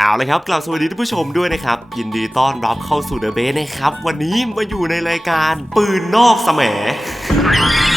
เอาเลยครับกลับสวัสดีท่านผู้ชมด้วยนะครับ ยินดีต้อนรับเข้าสู่เดอะเบสนะครับ วันนี้มาอยู่ในรายการปืนนอกแสม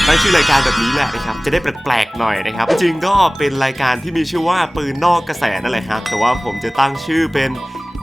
ตั้งชื่อรายการแบบนี้แหละนะครับ จะได้แปลกๆหน่อยนะครับ จริงก็เป็นรายการที่มีชื่อว่าปืนนอกกระแสนั่นแหละครับ แต่ว่าผมจะตั้งชื่อเป็น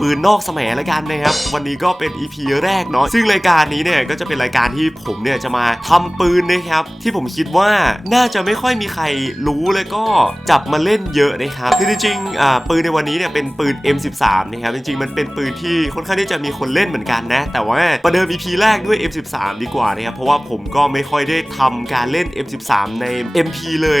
ปืนนอกแสมละกันนะครับ วันนี้ก็เป็น EP แรกเนาะซึ่งรายการนี้เนี่ยก็จะเป็นรายการที่ผมเนี่ยจะมาทำปืนนะครับที่ผมคิดว่าน่าจะไม่ค่อยมีใครรู้แล้วก็จับมาเล่นเยอะนะครับคือจริงๆอ่าปืนในวันนี้เนี่ยเป็นปืน M13 นะครับจริงๆมันเป็นปืนที่ค่อนข้างที่จะมีคนเล่นเหมือนกันนะแต่ว่าประเดิม EP แรกด้วย M13 ดีกว่านะครับเพราะว่าผมก็ไม่ค่อยได้ทำการเล่น M13 ใน MP เลย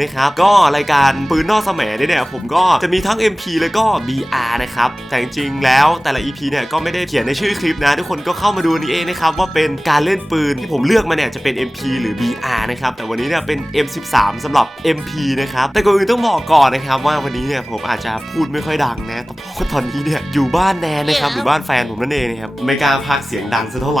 นะครับก็รายการปืนนอกสมัยเนี่ยผมก็จะมีทั้ง MP แล้วก็ BR นะครับแต่จริงๆแล้วแล้วแต่ละ EP เนี่ยก็ไม่ได้เขียนในชื่อคลิปนะ ทุกคนก็เข้ามาดูนี่เองนะครับว่าเป็นการเล่นปืนที่ผมเลือกมาเนี่ยจะเป็น MP หรือ BR นะครับแต่วันนี้เนี่ยเป็น M13 สำหรับ MP นะครับแต่ก่อนอื่นต้องบอกก่อนนะครับว่าวันนี้เนี่ยผมอาจจะพูดไม่ค่อยดังนะแต่เพราะว่าตอนนี้เนี่ยอยู่บ้านแนนนะครับหรือบ้านแฟนผมนั่นเองนะครับไม่กล้าพักเสียงดังซะเท่าไห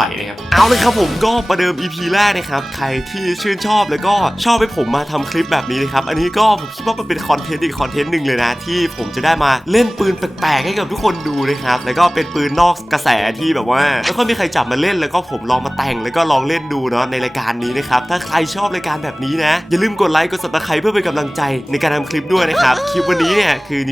ร่นะครับเอาเลยครับผมก็ประเดิม EP แรกนะครับใครที่ชื่นชอบแล้วก็ชอบให้ผมมาทำคลิปแบบนี้นะครับอันนี้ก็ผมคิดว่ามันเป็นคอนเทนต์อีกคอนเทนต์หนึ่งเลยนะที่ผมจะได้มาเล่นปืนแปลกๆให้กับทุกคนดูนะครับแล้วก็เป็นปืนนอกกระแสที่แบบว่าไม่ค่อยมีใครจับมาเล่นแล้วก็ผมลองมาแต่งแล้วก็ลองเล่นดูเนาะในรายการนี้นะครับ ถ้าใครชอบรายการแบบนี้นะ อย่าลืมกดไลค์กด subscribe เพื่อเป็นกำลังใจในการทำคลิปด้วยนะครับ คลิปวันนี้เนี่ยคือจ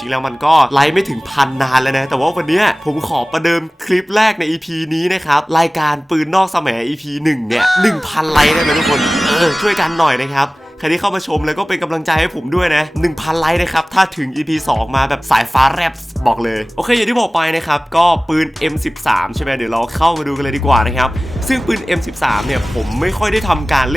ริงๆแล้วมันก็ไลค์ไม่ถึงพันนานแล้วนะ แต่ว่าวันเนี้ยผมขอประเดิมคลิปแรกใน EP นี้นะครับรายการปืนนอกสมัย EP 1เนี่ย1,000ไลค์ได้ไหมทุกคนเออช่วยกันหน่อยนะครับ ใครที่เข้ามาชมแล้วก็เป็นกำลังใจให้ผมด้วยนะ 1,000 ไลค์นะครับ ถ้าถึง EP 2 มาแบบสายฟ้าแรปบอกเลย โอเค อย่างที่บอกไปนะครับ ก็ปืน M13 ใช่ไหมเดี๋ยวเราเข้ามาดูกันเลยดีกว่านะครับ ซึ่งปืน M13 เนี่ย ผมไม่ค่อยได้ทำการเ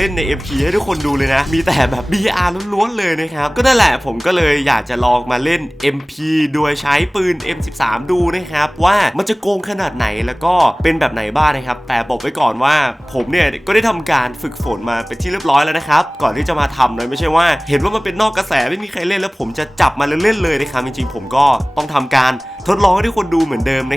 ล่นใน MP ให้ทุกคนดูเลยนะ มีแต่แบบ BR ล้วนๆเลยนะครับ ก็นั่นแหละผมก็เลยอยากจะลองมาเล่น MP โดยใช้ปืน M13 ดูนะครับว่ามันจะโกงขนาดไหนแล้วก็เป็นแบบไหนบ้างนะครับแต่บอกไว้ก่อนว่าผมเนี่ยก็ได้ทำการฝึกฝนมาเป็นที่เรียบร้อยแล้วนะครับก่อนที่จะมาทำเลยไม่ใช่ว่า เห็นว่ามันเป็นนอกกระแสไม่มีใครเล่นแล้วผมจะจับมาเล่นเลยนะครับจริงๆผมก็ต้องทำการทดลองให้ทุกคนดูเหมือนเดิมน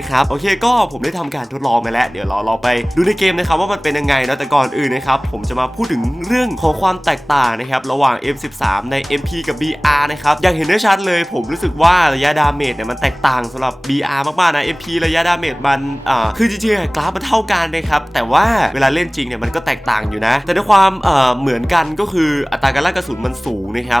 ะครับโอเคก็ผมได้ทำการทดลองมาแล้ว เดี๋ยวเราเราไปดูในเกมนะครับว่ามันเป็นยังไงนะแต่ก่อนอื่นนะครับผมจะมาพูดถึงเรื่องของความแตกต่างนะครับระหว่าง M13 ใน MP กับ BR นะครับอย่างเห็นได้ชัดเลย ผมรู้สึกว่าระยะดาเมจเนี่ยมันแตกต่างสำหรับ BR มากๆนะ MP ระยะดาเมจมันอ่าคือจริงๆกราฟมันเท่ากันนะครับแต่ว่าเวลาเล่นจริงเนี่ยมันก็แตกต่างอยู่นะ แต่ด้วยความเอ่อเหมือนกันก็คืออัตราการลั่นกระสุนมันสูงนะครั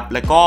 บแล้วก็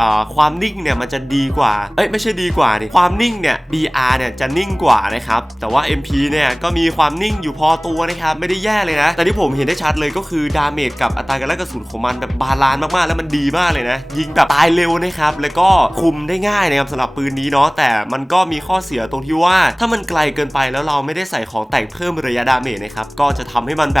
อ่าความนิ่งเนี่ยมันจะดีกว่าเอ้ยไม่ใช่ดีกว่านี่ความนิ่งเนี่ย BR เนี่ยจะนิ่งกว่านะครับ แต่ว่า MP เนี่ยก็มีความนิ่งอยู่พอตัวนะครับ ไม่ได้แย่เลยนะ แต่ที่ผมเห็นได้ชัดเลยก็คือดาเมจกับอัตราการลั่นกระสุนของมันแบบบาลานซ์มากๆ แล้วมันดีมากเลยนะ ยิงแบบตายเร็วนะครับ แล้วก็คุมได้ง่ายนะครับสำหรับปืนนี้เนาะ แต่มันก็มีข้อเสียตรงที่ว่า ถ้ามันไกลเกินไปแล้วเราไม่ได้ใส่ของแต่งเพิ่มระยะดาเมจนะครับ ก็จะทำให้มันแบ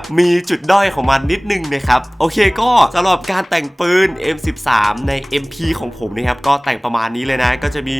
บมีจุดด้อยของมันนิดนึงนะครับ โอเคก็สำหรับการแต่งปืน M13 ใน MP ของผมนะครับ ก็แต่งประมาณนี้เลยนะ ก็จะมี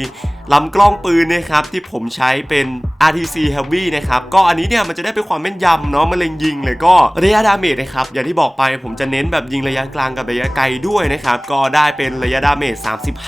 ลำกล้องปืนนะครับที่ผมใช้เป็น RTC Heavy นะครับก็อันนี้เนี่ยมันจะได้เป็นความแม่นยำเนาะมะเร็งยิงเลยก็ระยะดาเมจนะครับอย่างที่บอกไปผมจะเน้นแบบยิงระยะกลางกับระยะไกลด้วยนะครับก็ได้เป็นระยะดาเมจ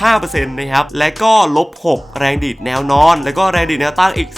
35%นะครับและก็ลบ 6 แรงดีดแนวนอน แล้วก็แรงดีดแนวตั้งอีก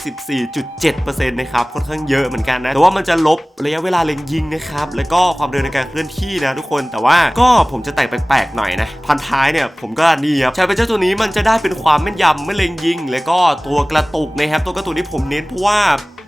14.7%นะครับค่อนข้างเยอะเหมือนกันนะแต่ว่ามันจะลบระยะเวลาเล็งยิงนะครับแล้วก็ความเร็วในการเคลื่อนที่นะทุกคนแต่ว่าก็ผมจะแต่งแปลกๆหน่อยนะพันท้ายเนี่ยผมก็นี่ครับใช้เป็นเจ้าตัวนี้มันจะได้เป็นความแม่นยำเมื่อเล็งยิง แล้วก็ตัวกระตุกนะครับตัวกระตุกที่ผมเน้นเพราะว่า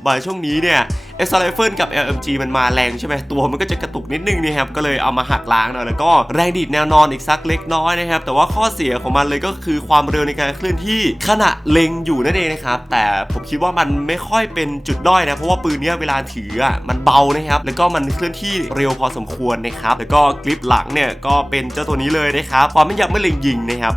บ่ายช่วงนี้เนี่ยเอ็กซ์ไลเฟิลกับ LMG มันมาแรงใช่ไหมตัวมันก็จะกระตุกนิดนึงนี่ครับ ก็เลยเอามาหักล้างหน่อยแล้วก็แรงดีดแนวนอนอีกสักเล็กน้อยนะครับ แต่ว่าข้อเสียของมันเลยก็คือความเร็วในการเคลื่อนที่ขณะเล็งอยู่นั่นเองนะครับ แต่ผมคิดว่ามันไม่ค่อยเป็นจุดด้อยนะ เพราะว่าปืนเนี้ยเวลาถืออะมันเบานะครับ แล้วก็มันเคลื่อนที่เร็วพอสมควรนะครับ แล้วก็กริปหลังเนี่ยก็เป็นเจ้าตัวนี้เลยนะครับ ความไม่ยับไม่เล็งยิงนะครับ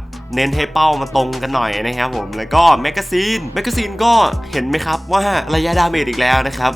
เน้นให้เป้ามาตรงกันหน่อยนะครับผมแล้วก็แมกกาซีนแมกกาซีนก็เห็นไหมครับว่าระยะดาเมจอีกแล้วนะครับ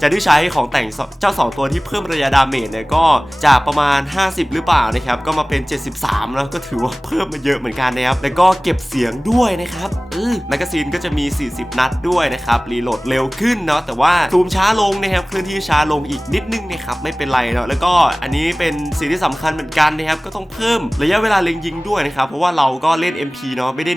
จากที่ใช้ของแต่งเจ้า 2 ตัวที่เพิ่มระยะดาเมจเนี่ยก็จากประมาณ 50 หรือเปล่านะครับก็มาเป็น 73 แล้วก็ถือว่าเพิ่มมาเยอะเหมือนกันนะครับแล้วก็เก็บเสียงด้วยนะครับเออแมกกาซีนก็จะมี 40 นัดด้วยนะครับรีโหลดเร็วขึ้นเนาะแต่ว่าซูมช้าลงนะครับเคลื่อนที่ช้าลงอีกนิดนึงนะครับไม่เป็นไรเนาะแล้วก็อันนี้เป็นสิ่งที่สำคัญเหมือนกันนะครับก็ต้องเพิ่มระยะเวลาเล็งยิงด้วยนะครับเพราะว่าเราก็เล่น MP เนาะไม่ได้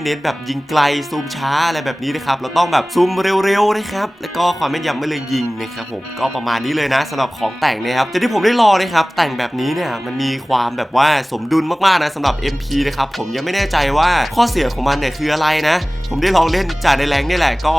เน้นแบบยิงไกลซูมช้าอะไรแบบนี้นะครับเราต้องแบบซูมเร็วๆนะครับแล้วก็ความแม่นยำไม่เล็งยิงนะครับผมก็ประมาณนี้เลยนะสำหรับของแต่งนะครับแต่ที่ผมได้รอนะครับแต่งแบบนี้เนี่ยมันมีความแบบว่าสมดุลมากๆนะสำหรับ MP นะครับผมยังไม่แน่ใจว่าข้อเสียของมันเนี่ยคืออะไรนะ ผมได้ลองเล่นจ่าในแรงนี่แหละก็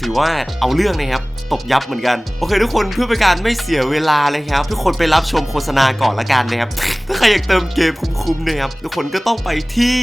ถือว่าเอาเรื่องนะครับตบยับเหมือนกัน โอเคทุกคนเพื่อเป็นการไม่เสียเวลาเลยครับ ทุกคนไปรับชมโฆษณาก่อนละกันนะครับ ถ้าใครอยากเติมเกมคุ้มๆนะครับ ทุกคนก็ต้องไปที่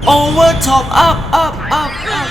Over Top Up Up Up Up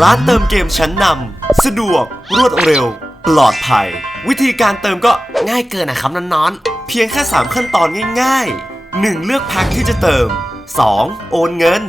ร้านเติมเกมชั้นนำสะดวก รวดเร็ว ปลอดภัย วิธีการเติมก็ง่ายเกินนะครับน้อนๆเพียงแค่ 3 ขั้นตอนง่ายๆ 1. เลือกแพ็คที่จะเติม 2. โอนเงิน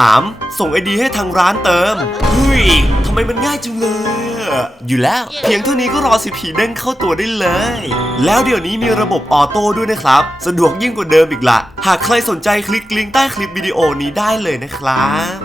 3. ส่งไอดีให้ทางร้านเติมเฮ้ยทำไมมันง่ายจังเลยอะอยู่แล้ว เพียงเท่านี้ก็รอสิผีเด้งเข้าตัวได้เลย แล้วเดี๋ยวนี้มีระบบออโต้ด้วยนะครับ สะดวกยิ่งกว่าเดิมอีกละ หากใครสนใจคลิกลิงก์ใต้คลิปวิดีโอนี้ได้เลยนะครับ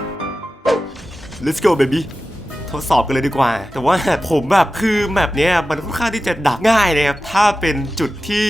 let's go baby ทดสอบกันเลยดีกว่า แต่ว่าผมแบบคือแมปเนี้ยมันค่อนข้างที่จะดักง่ายนะครับ ถ้าเป็นจุดที่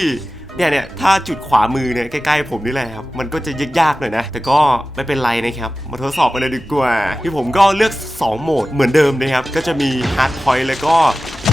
เนี่ยเนี่ยถ้าจุดขวามือเนี่ยใกล้ๆผมนี่แหละครับ มันก็จะยากๆหน่อยนะ แต่ก็ไม่เป็นไรนะครับ มาทดสอบกันเลยดีกว่า ที่ผมก็เลือก 2 โหมดเหมือนเดิมนะครับ ก็จะมี Hard Point แล้วก็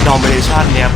Domination เนี่ย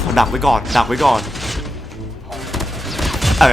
เขาดักไว้ก่อน ดักไว้ก่อน เอ๋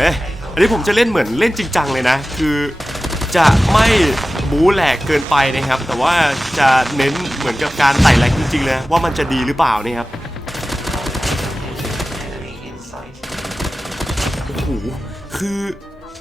อันนี้ผมจะเล่นเหมือนเล่นจริงจังเลยนะ คือจะไม่ บู๊แหลกเกินไปนะครับ แต่ว่าจะเน้นเหมือนกับการไต่แหลกจริงๆเลยว่ามันจะดีหรือเปล่านี่ครับโอ้โหคือ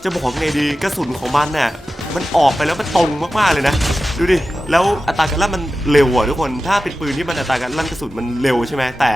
จะบอกไงดีกระสุนของมันเนี่ยมันออกไปแล้วมันตรงมากๆเลยนะ ดูดิ แล้วอัตราการลั่นมันเร็วอะทุกคนถ้าเป็นปืนที่มันอัตราการลั่นกระสุนมันเร็วใช่ไหมแต่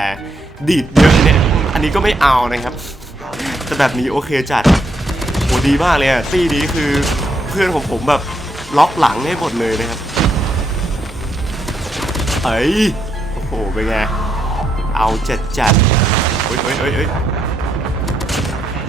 ดีดเยอะเนี่ยอันนี้ก็ไม่เอานะครับ แต่แบบนี้โอเคจัดโหดีมากเลยอะตี้นี้คือเพื่อนของผมแบบ ล็อกหลังให้หมดเลยนะครับเอ้ยโอ้โหเป็นไงเอาจัดจัดเฮ้ยเฮ้ยเฮ้ย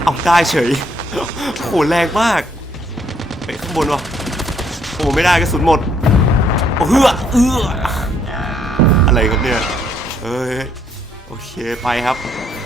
เอาได้เฉยโอ้โหแรงมากไปข้างบนวะโอ้โหไม่ได้กระสุนหมดโอ้เฮือเอื้ออะไรครับเนี่ยเอ้ยโอเคไปครับ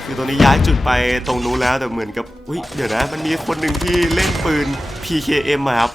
คือตอนนี้ย้ายจุดไปตรงนู้นแล้วแต่เหมือนกับอุ้ยเดี๋ยวนะ มันมีคนหนึ่งที่เล่นปืน PKM อะครับ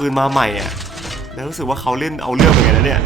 ปืนมาใหม่อะแล้วรู้สึกว่าเขาเล่นเอาเรื่องเหมือนกันนะเนี่ย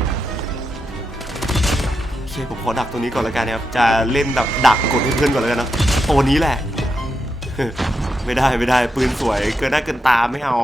โอเคผมขอดักตรงนี้ก่อนแล้วกันนะครับจะเล่นแบบดักกดให้เพื่อนก่อนแล้วกันนะตัวนี้แหละ ไม่ได้ไม่ได้ปืนสวยเกินหน้าเกินตาไม่เอา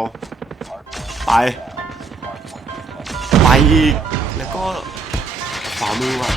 ไป ไปอีกแล้วก็ขวามือว่ะ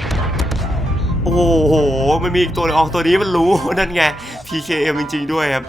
โอ้โห มันมีอีกตัวออกตัวนี้มันรู้ นั่นไง PKM จริงๆด้วยครับ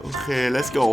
โอเค let's go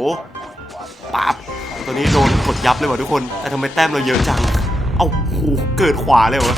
ตัวนี้โดนกดยับเลยว่ะทุกคน แต่ทำไมแต้มเราเยอะจัง เอ้าโหเกิดขวาเลยวะ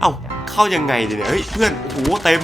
เอ้าเข้ายังไงเนี่ย เฮ้ยเพื่อนโอ้โหเต็ม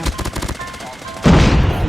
โอ้โห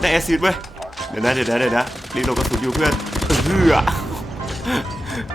ได้แอซิดเว้ย เดี๋ยวนะเดี๋ยวนะเดี๋ยวนะรีโหลดกระสุนอยู่เพื่อนเฮือ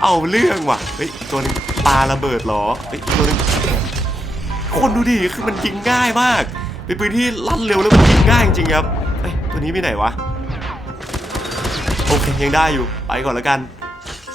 เอาเรื่องว่ะ เฮ้ยตัวหนึงปาระเบิดหรอ เฮ้ยตัวหนึงคนดูดิคือมันยิงง่ายมาก เป็นปืนที่ลั่นเร็วแล้วมันยิงง่ายจริงครับเอ้ยตัวนี้ไปไหนวะ โอเคยังได้อยู่ ไปก่อนแล้วกัน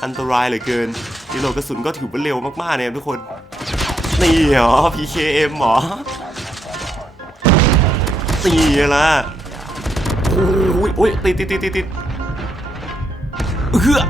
อันตรายเหลือเกินรีโหลดกระสุนก็ถือว่าเร็วมากๆเนี่ยทุกคน นี่เหรอ PKM เหรอนี่ละโอ้ยโอ้ยติดติดติดติดติดเฮ้อ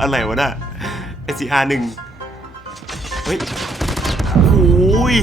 อะไรวะน่ะ SCR หนึ่งเฮ้ยโอ้ย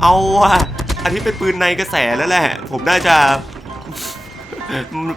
เอาว่ะอันนี้เป็นปืนในกระแสแล้วแหละ ผมน่าจะ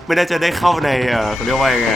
ไม่น่าจะได้เข้าใน เออเขาเรียกว่ายังไง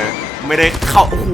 ไม่ได้เข้า โอ้โห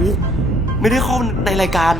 ไม่ได้เข้าในรายการ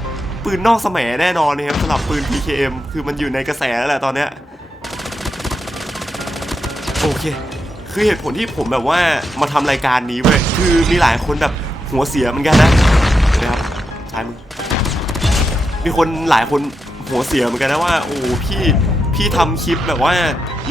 ปืนนอกสมัยแน่นอนนะครับสำหรับปืน PKM คือมันอยู่ในกระแสแล้วแหละตอนเนี้ยโอเค คือเหตุผลที่ผมแบบว่ามาทำรายการนี้เว้ยคือมีหลายคนแบบหัวเสียเหมือนกันนะนะครับซ้ายมือมีคนหลายคนหัวเสียเหมือนกันนะว่าโอ้พี่พี่ทำคลิปแบบว่า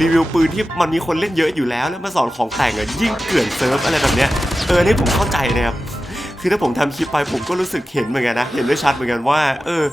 รีวิวปืนที่มันมีคนเล่นเยอะอยู่แล้วแล้วมาสอนของแต่งอะยิ่งเกลื่อนเซิร์ฟอะไรแบบเนี้ยเออนี่ผมเข้าใจนะครับ คือถ้าผมทำคลิปไปผมก็รู้สึกเห็นเหมือนกันนะ เห็นได้ชัดเหมือนกันว่า เออ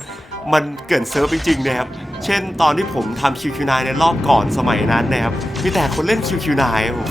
มันเกินเซิร์ฟจริงๆนะครับ เช่นตอนที่ผมทำ QQ9 ในรอบก่อนสมัยนั้นนะครับ มีแต่คนเล่น QQ9 ครับผม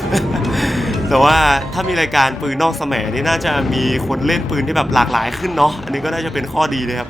แต่ว่าถ้ามีรายการปืนนอกสมัยนี่น่าจะมีคนเล่นปืนที่แบบหลากหลายขึ้นเนาะ อันนี้ก็น่าจะเป็นข้อดีนะครับ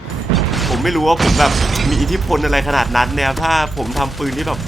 ผมไม่รู้ว่าผมแบบมีอิทธิพลอะไรขนาดนั้นนะครับ ถ้าผมทำปืนที่แบบ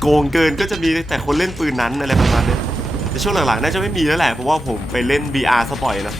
โกงเกินก็จะมีแต่คนเล่นปืนนั้นอะไรประมาณนี้แต่ช่วงหลังๆน่าจะไม่มีแล้วแหละเพราะว่าผมไปเล่น VR ซะบ่อยนะ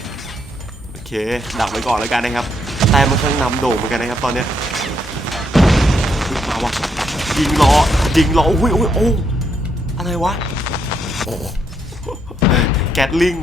เค ดักไว้ก่อนแล้วกันนะครับ แต่มันข้างนำโด่งเหมือนกันนะครับตอนเนี้ยาวะยิงล้อยิงล้อโอ้ยโอ้ยโอ้อะไรวะโอ้แกตลิง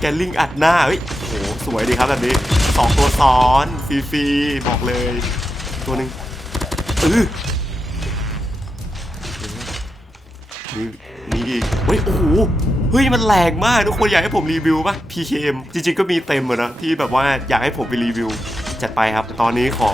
แกตลิงอัดหน้าเฮ้ยโอ้โหสวยดีครับแบบนี้สองตัวซ้อนฟรีๆบอกเลย ตัวหนึ่งเออนี่นี่อีกเฮ้ยโอ้โห เฮ้ยมันแรงมากทุกคนอยากให้ผมรีวิวป่ะ PKM จริงๆก็มีเต็มอะนะที่แบบว่าอยากให้ผมไปรีวิว จัดไปครับ ตอนนี้ขอ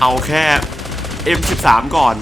เอาแค่ M13 ก่อน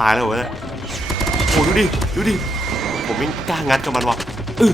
ตายแล้วเหรอเนี่ยโอ้ดูดิ ดูดิ ผมไม่กล้างัดกับมันว่ะเออ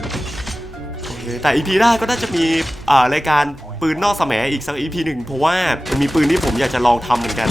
โอเคแต่ EP หน้าก็น่าจะมีอ่ารายการปืนนอกสมออีกสัก EP หนึ่งเพราะว่ามันมีปืนที่ผมอยากจะลองทำเหมือนกัน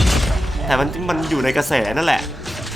แต่มันมันอยู่ในกระแสนั่นแหละ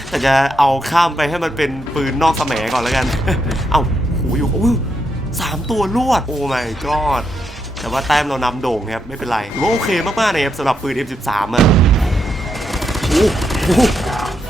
แต่จะเอาข้ามไปให้มันเป็นปืนนอกสมอก่อนแล้วกัน เอ้าโหอยู่อู้สามตัวรวด โอ้ my god แต่ว่าแต้มเรานำโด่งนะครับ ไม่เป็นไรถือว่าโอเคมากๆนะครับสำหรับปืน M13 อะโอ้โห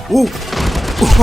โอ้โห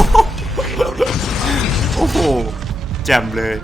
โอ้โหแจ่มเลย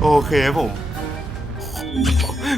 โอเคผม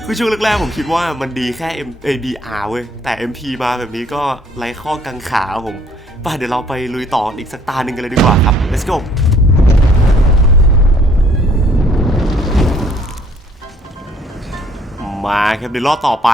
คือช่วงแรกๆผมคิดว่ามันดีแค่ M ABR เว้ย แต่ MP มาแบบนี้ก็ไร้ข้อกังขาผม ป่ะเดี๋ยวเราไปลุยต่ออีกสักตาหนึ่งกันเลยดีกว่าครับ let's go มาครับเดี๋ยวรอบต่อไป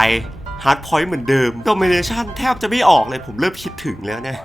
ฮาร์ดพอยต์เหมือนเดิม d o m i n a t i o n แทบจะไม่ออกเลยผมเริ่มคิดถึงแล้วเนี่ย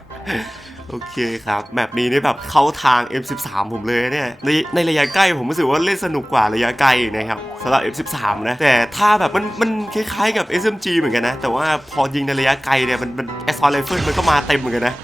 โอเคครับแมปนี้นี่แบบเข้าทาง M13 ผมเลยเนี่ยในในระยะใกล้ผมรู้สึกว่าเล่นสนุกกว่าระยะไกลนะครับสำหรับ M13 นะแต่ถ้าแบบมันมันคล้ายๆกับ SMG เหมือนกันนะ แต่ว่าพอยิงในระยะไกลเนี่ยมันมัน Assault Rifle มันก็มาเต็มเหมือนกันนะ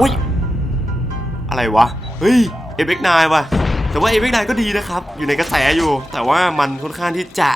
อุ้ยอะไรวะเฮ้ย FX9 ว่ะแต่ว่า FX9 ก็ดีนะครับ อยู่ในกระแสอยู่ แต่ว่ามันค่อนข้างที่จะ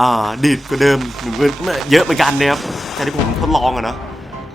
อ่าดีดกว่าเดิมเหมือนเยอะเหมือนกันนะครับแต่ที่ผมทดลองอะเนาะ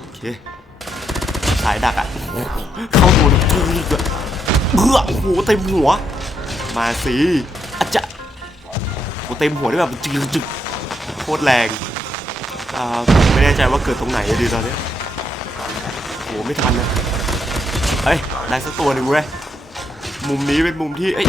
โอเค สายดักอะเข้าตัวเลยเฮ้ยเบื่อโอ้โหเต็มหัว มาสิอาจจะโอ้เต็มหัวได้แบบจึงจึกโคตรแรงอ่าผมไม่แน่ใจว่าเกิดตรงไหนดีตอนเนี้ยโหไม่ทันนะเฮ้ยได้สักตัวหนึ่งเว้ยมุมนี้เป็นมุมที่เอ้ย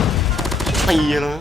ตีแล้ว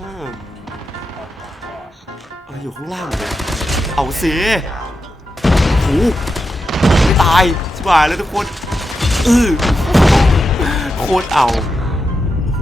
เอ้ยอยู่ข้างล่างเลยเอาสิโอ้โหไม่ตายสบายแล้วทุกคน อือโคตรเอาโอ้โห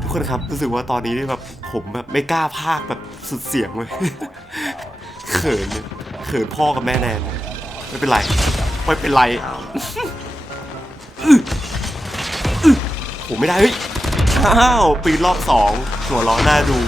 ทุกคนครับรู้สึกว่าตอนนี้นี่แบบผมแบบไม่กล้าพากแบบสุดเสียงเลยเขินเนี่ยเขินพ่อกับแม่แนนไม่เป็นไรไม่เป็นไรผมไม่ได้เฮ้ยอ้าวปีนรอบสองหัวล้อหน้าดู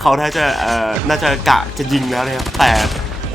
เขาน่าจะเอ่อน่าจะกะจะยิงแล้วนะครับแต่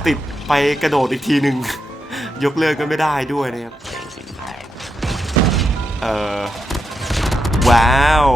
ติดไปกระโดดอีกทีหนึ่งยกเลิกก็ไม่ได้ด้วยนะครับ เออว้าว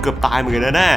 เกือบตายเหมือนกันนะเนี่ย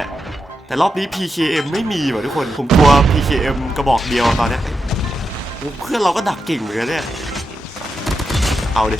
แต่รอบนี้ PKM ไม่มีว่ะทุกคน ผมกลัว PKM กระบอกเดียวตอนเนี้ยเพื่อนเราก็ดักเก่งเหมือนกันเนี่ย เอาดิ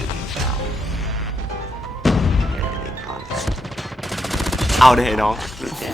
เอาเดี๋ยวไอ้น้อง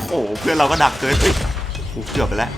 โอ้โห เพื่อนเราก็ดักเกินเอ้ยโอ้โหเกือบไปแล้ว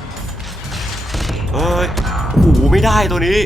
เอ้ย โอ้โห ไม่ได้ตัวนี้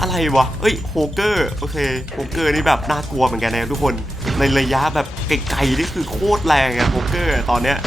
อะไรวะเอ้ยโฮเกอร์โอเคโฮเกอร์นี่แบบน่ากลัวเหมือนกันนะทุกคนในระยะแบบไกลๆนี่คือโคตรแรงอะโฮเกอร์ตอนเนี้ย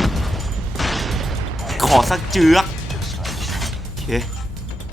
ขอสักเจือกโอเค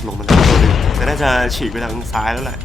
ลงมาแล้วตัวนึงแต่น่าจะฉีกไปทางซ้ายแล้วแหละ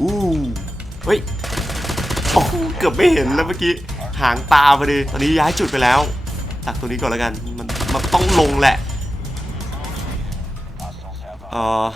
อู้เฮ้ยโอ้เกือบไม่เห็นแล้วเมื่อกี้หางตาพอดีตอนนี้ย้ายจุดไปแล้วตักตัวนี้ก่อนแล้วกันมันมันต้องลงแหละเออ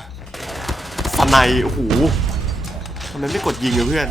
ไนโอ้โหทำไมไม่กดยิงอะเพื่อน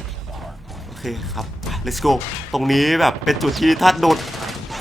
โอเคครับ let's go ตรงนี้แบบเป็นจุดที่ถ้าโดน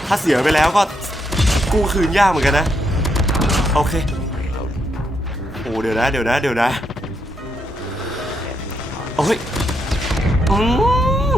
ถ้าเสียไปแล้วก็กู้คืนยากเหมือนกันนะ โอเค โอ้เดี๋ยวนะ เดี๋ยวนะ เดี๋ยวนะโอ้ยอืม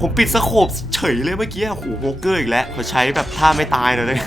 ผมปิดสโคปเฉยเลยเมื่อกี้โอ้โหโฮเกอร์อีกแล้วขอใช้แบบท่าไม่ตายหน่อยเลย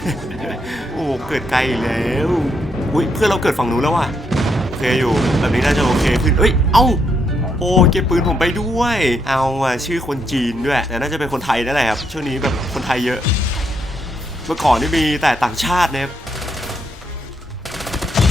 โอ้เกิดไกลอีกแล้วอุ้ยเพื่อนเราเกิดฝั่งนู้นแล้วว่ะ เคอยู่แบบนี้น่าจะโอเคขึ้นเอ้ย เอ้าโอ้เก็บปืนผมไปด้วย เอาอะชื่อคนจีนด้วย แต่น่าจะเป็นคนไทยนั่นแหละครับ ช่วงนี้แบบคนไทยเยอะ เมื่อก่อนนี่มีแต่ต่างชาตินะครับ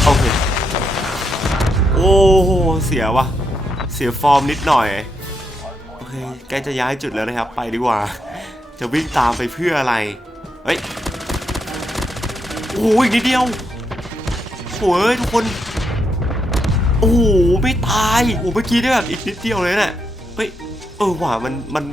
โอเคโอ้โหเสียว่ะเสียฟอร์มนิดหน่อย โอเคใกล้จะย้ายจุดแล้วนะครับ ไปดีกว่า จะวิ่งตามไปเพื่ออะไร เฮ้ย โอ้โหอีกนิดเดียวโอ้ยทุกคน อ้โหไม่ตายโอ้เมื่อกี้ได้แบบอีกนิดเดียวเลยน่ะเฮ้ยเออว่ะมันมัน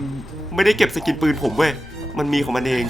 ไม่ได้เก็บสกินปืนผมเว้ยมันมีของมันเอง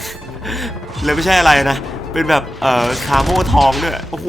แล้วไม่ใช่อะไรนะ เป็นแบบเอ่อคาโมทองด้วยโอ้โห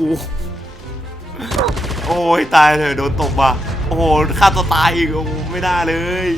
โอ้ยตายเลยโดนตบมาโอ้โหฆ่าตัวตายอีกโอ้ไม่ได้เลย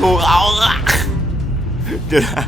ถูกเอาเดี๋ยวนะ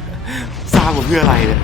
สร้างมาเพื่ออะไรเนี่ย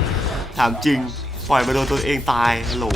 ถามจริง ปล่อยมาโดนตัวเองตายฮัลโหล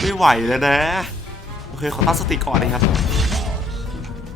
ไม่ไหวแล้วนะ โอเคขอตั้งสติก่อนนะครับ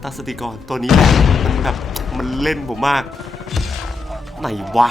ตั้งสติก่อนตัวนี้แหละมันแบบมันเล่นผมมาก ไหนวะ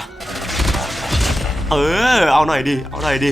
เออ เอาหน่อยดิ เอาหน่อยดิ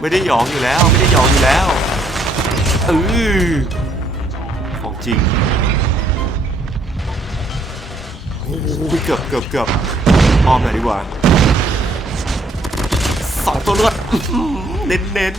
ไม่ได้หยองอยู่แล้ว ไม่ได้หยองอยู่แล้วเออของจริงโอ้ยเกือบเกือบเกือบอ้อมหน่อยดีกว่าสองตัวเลือดเน้นเน้น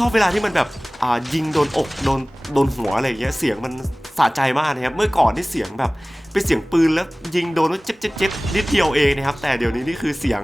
ชอบเวลาที่มันแบบอ่ายิงโดนอกโดนโดนหัวอะไรอย่างเงี้ยเสียงมันสะใจมากนะครับเมื่อก่อนที่เสียงแบบเป็นเสียงปืนแล้วยิงโดนแล้วเจ็บเจ็บเจ็บนิดเดียวเองนะครับ แต่เดี๋ยวนี้นี่คือเสียง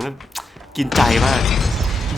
กินใจมาก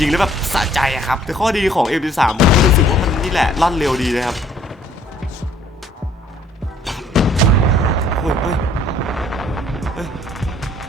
ยิงแล้วแบบสะใจอะครับ แต่ข้อดีของ M3 ผมรู้สึกว่ามันนี่แหละลั่นเร็วดีนะครับเฮ้ยเฮ้ยเฮ้ย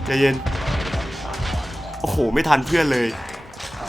ใจเย็นโอ้โหไม่ทันเพื่อนเลย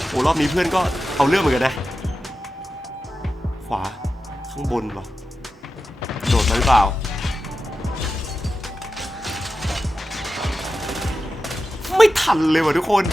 โอ้รอบนี้เพื่อนก็เอาเรื่องเหมือนกันนะ ขวาข้างบนวะโดดมาหรือเปล่า ไม่ทันเลยวะทุกคน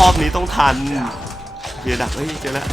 รอบนี้ต้องทันเบียดักเฮ้ยเจอแล้ว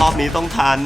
รอบนี้ต้องทัน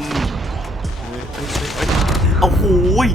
เฮ้ยเฮ้ยเฮ้ยเฮ้ยโอ้โหย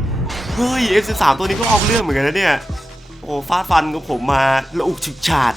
เฮ้ย F13 ตัวนี้ก็เอาเรื่องเหมือนกันนะเนี่ย โอ้ฟาดฟันกับผมมาแล้วอุกฉึกฉาด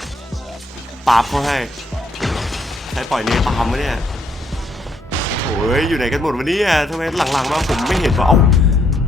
ปาบเขาให้ ใช้ปล่อยเนปามวะเนี่ย โอ้ยอยู่ไหนกันหมดวะเนี่ยทำไมหลังๆมาผมไม่เห็นวะเอ้า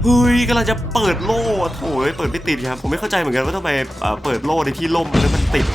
เฮ้ยกำลังจะเปิดโล่อะโถ่เอ้ยเปิดไม่ติดครับผมไม่เข้าใจเหมือนกันว่าทำไมเปิดโล่ในที่ล่มแล้วมันติด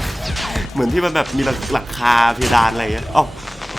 เหมือนที่มันแบบมีหลังคาเพดานอะไรเงี้ยเอ้า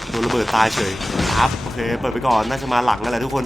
โดนระเบิดตายเฉยครับโอเค เปิดไปก่อนน่าจะมาหลังนั่นแหละทุกคน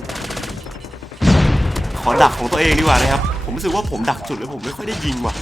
ขอดักของตัวเองดีกว่านะครับผมรู้สึกว่าผมดักจุดแล้วผมไม่ค่อยได้ยิงว่ะ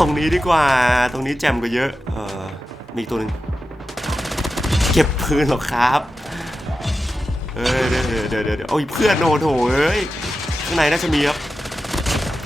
ตรงนี้ดีกว่า ตรงนี้แจมกว่าเยอะ เออมีอีกตัวหนึ่ง เก็บปืนหรอครับเออเดี๋ยวเดี๋ยวเดี๋ยวเดี๋ยวโอ้ยเพื่อนโอ้โถเอ้ยข้างในน่าจะมีครับ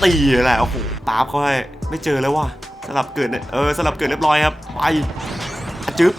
ตีแหละโอ้โหตามเขาให้ไม่เจอแล้วว่ะสลับเกิดเนี่ยเออสลับเกิดเรียบร้อยครับไปอะจึ๊บ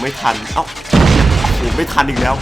ไม่ทันเอ้าโอ้ไม่ทันอีกแล้ว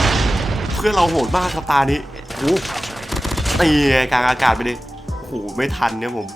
เพื่อนเราโหดมากครับตานี้โอ้ตีกลางอากาศไปดิโอ้โหไม่ทันเนี่ยผม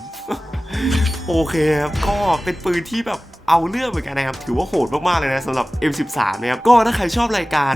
โอเคครับก็เป็นปืนที่แบบ เอาเรื่องเหมือนกันนะครับ ถือว่าโหดมากๆเลยนะสำหรับ M13 นะครับ ก็ถ้าใครชอบรายการ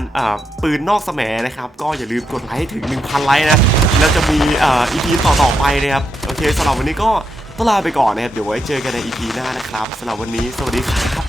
ปืนนอกแสมนะครับ ก็อย่าลืมกดไลค์ให้ถึง 1,000 ไลค์นะ แล้วจะมีอีพีต่อๆไปนะครับ โอเคสำหรับวันนี้ก็ต้องลาไปก่อนนะครับ เดี๋ยวไว้เจอกันในอีพีหน้านะครับสำหรับวันนี้ สวัสดีครับ